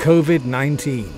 COVID 19.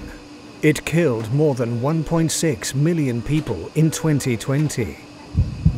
It killed more than 1.6 million people in 2020.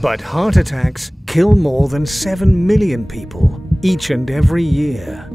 But heart attacks kill more than 7 million people each and every year.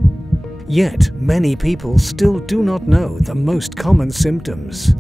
Yet, many people still do not know the most common symptoms.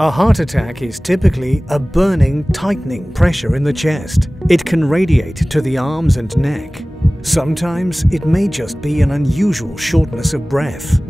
A heart attack is typically a burning, tightening pressure in the chest. It can radiate to the arms and neck. Sometimes it may just be an unusual shortness of breath.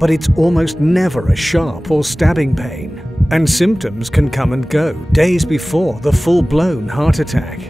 But it's almost never a sharp or stabbing pain. And symptoms can come and go days before the full-blown heart attack.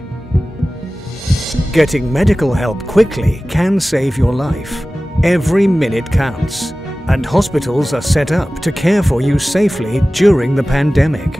Getting medical help quickly can save your life. Every minute counts, and hospitals are set up to care for you safely during the pandemic.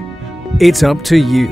It's up to you.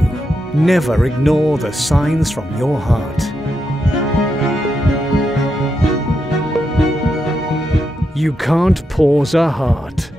Never ignore the signs from your heart. You can't pause a heart.